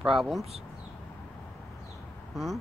problems. Hmm?